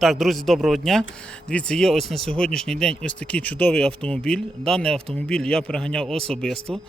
Так, друзі, доброго дня. Дивіться, є ось на сьогоднішній день ось такий чудовий автомобіль. Даний автомобіль я приганяв особисто.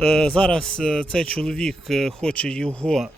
Е, Зараз е, цей чоловік е, хоче його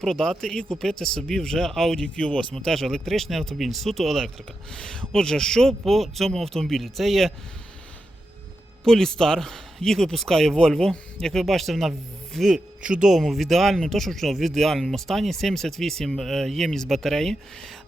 продати і купити собі вже Audi Q8, теж електричний автомобіль, суто електрика. Отже, що по цьому автомобілі? Це є Polestar, їх випускає Volvo. Як ви бачите, вона в чудовому, в ідеальному, то що в ідеальному стані, 78 е, ємність батареї.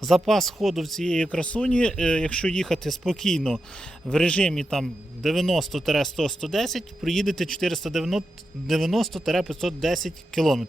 Запас ходу в цієї красуні, е, якщо їхати спокійно в режимі там 90-100-110, проїдете 490-510 км.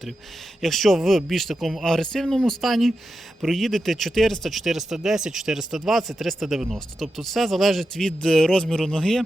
Якщо в більш такому агресивному стані, проїдете 400, 410, 420, 390. Тобто все залежить від е, розміру ноги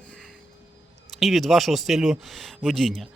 і від вашого стилю водіння.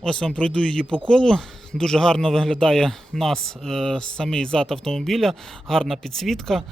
Ось вам пройду її по колу. Дуже гарно виглядає в нас е, самий зад автомобіля, гарна підсвітка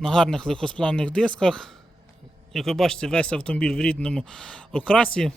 на гарних легкосплавних дисках. Як ви бачите, весь автомобіль в рідному окрасі,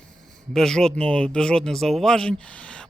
без, жодного, без жодних зауважень.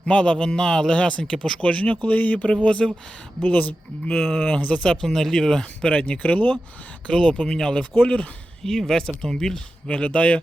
Мала вона легесеньке пошкодження, коли її привозив. Було е, зацеплене ліве переднє крило. Крило поміняли в колір, і весь автомобіль виглядає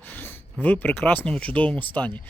в прекрасному чудовому стані.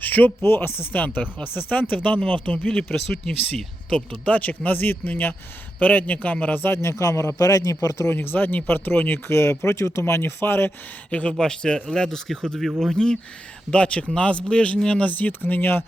Що по асистентах? Асистенти в даному автомобілі присутні всі. Тобто датчик на зіткнення, передня камера, задня камера, передній партронік, задній партронік, е, противотуманні фари, як ви бачите, ледовські ходові вогні, датчик на зближення, на зіткнення.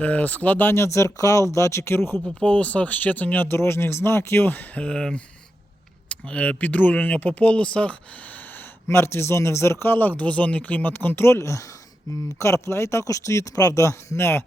е, Складання дзеркал, датчики руху по полосах, щитання дорожніх знаків, е, підрулювання по полосах, мертві зони в зеркалах, двозонний клімат-контроль. М, CarPlay також стоїть, правда, не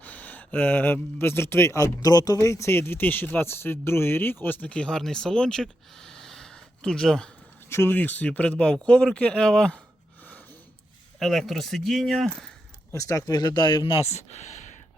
е, бездротовий, а дротовий. Це є 2022 рік. Ось такий гарний салончик. Тут же чоловік собі придбав коврики Ева, електросидіння. Ось так виглядає в нас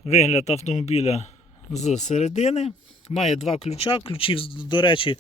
вигляд автомобіля з середини. Має два ключа. Ключі, до речі,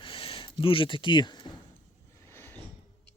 дуже такі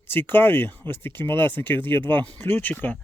цікаві. Ось такі малесенькі, є два ключика.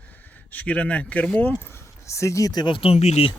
Шкіряне кермо. Сидіти в автомобілі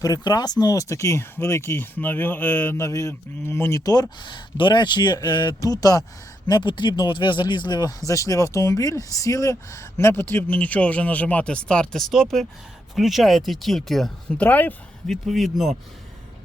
прекрасно. Ось такий великий наві... е, наві... монітор. До речі, е, тут не потрібно, от ви залізли, зайшли в автомобіль, сіли, не потрібно нічого вже нажимати старти, стопи. Включаєте тільки драйв. Відповідно,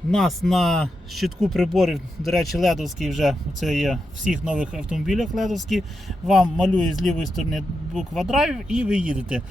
нас на щитку приборів, до речі, ледовський вже це є в всіх нових автомобілях ледовський. Вам малює з лівої сторони буква драйв і ви їдете.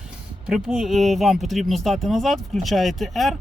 Припу... е, Вам потрібно здати назад, включаєте R.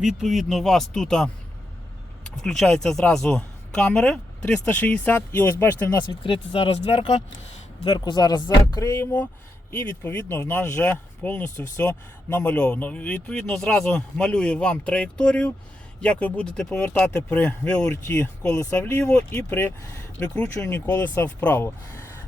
Відповідно, у вас тут а, включається зразу камери 360. І ось бачите, в нас відкрита зараз дверка. Дверку зараз закриємо. І відповідно в нас вже повністю все намальовано. Відповідно, зразу малює вам траєкторію, як ви будете повертати при виворті колеса вліво і при викручуванні колеса вправо.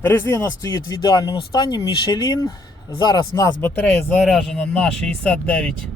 Резина стоїть в ідеальному стані, Michelin. Зараз у нас батарея заряджена на 69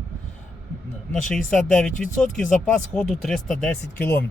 на 69%, запас ходу 310 км.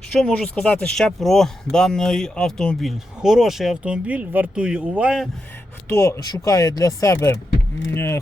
Що можу сказати ще про даний автомобіль? Хороший автомобіль, вартує уваги. Хто шукає для себе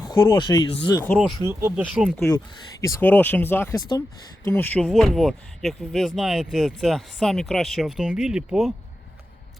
хороший з хорошою обешумкою і з хорошим захистом, тому що Volvo, як ви знаєте, це самі кращі автомобілі по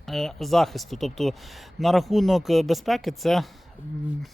е, захисту. Тобто на рахунок е, безпеки це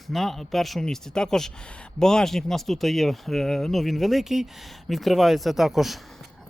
на першому місці. Також багажник у нас тут є, е, ну він великий, відкривається також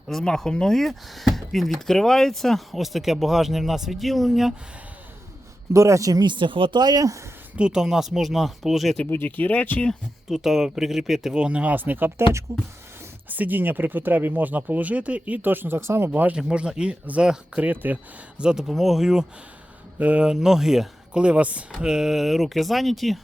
з махом ноги. Він відкривається. Ось таке багажне в нас відділення. До речі, місця вистачає. Тут у нас можна положити будь-які речі, тут прикріпити вогнегасник аптечку. Сидіння при потребі можна положити, і точно так само багажник можна і закрити за допомогою е, ноги. Коли у вас е, руки зайняті,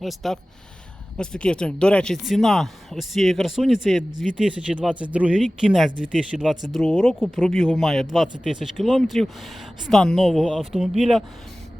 ось так. Ось такий. До речі, ціна ось цієї красуні це є 2022 рік, кінець 2022 року. Пробігу має 20 тисяч кілометрів. Стан нового автомобіля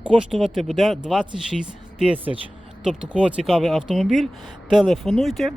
коштувати буде 26 тисяч. Тобто, кого цікавий автомобіль, телефонуйте.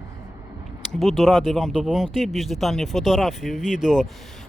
Буду радий вам допомогти. Більш детальні фотографії, відео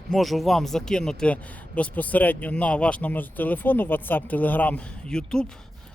можу вам закинути безпосередньо на ваш номер телефону, WhatsApp, Telegram, YouTube.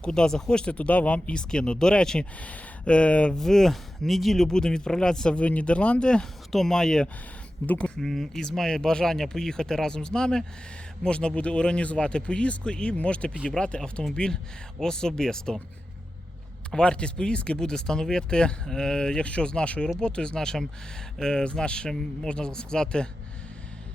Куди захочете, туди вам і скину. До речі, е, в неділю будемо відправлятися в Нідерланди. Хто має і має бажання поїхати разом з нами, можна буде організувати поїздку і можете підібрати автомобіль особисто. Вартість поїздки буде становити, е, якщо з нашою роботою, з нашим, е, з нашим можна сказати,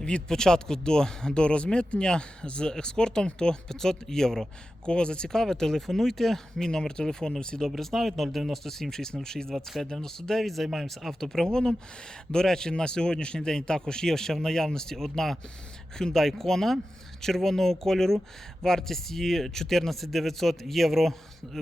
від початку до, до розмитнення з екскортом, то 500 євро. Кого зацікавить, телефонуйте. Мій номер телефону всі добре знають 097 606 25 99. Займаємося автопригоном. До речі, на сьогоднішній день також є ще в наявності одна Hyundai Kona червоного кольору. Вартість її 14 900 євро.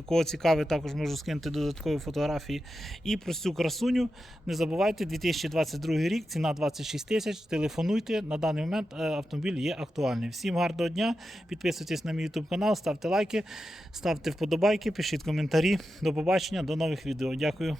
Кого цікавить, також можу скинути додаткові фотографії. І про цю красуню не забувайте, 2022 рік, ціна 26 тисяч. Телефонуйте. На даний момент е, автомобіль є актуальний. Всім гарного дня. Підписуйтесь на мій YouTube канал, ставте лайки, ставте вподобайки, пишіть коментарі. До побачення, до нових відео. Дякую.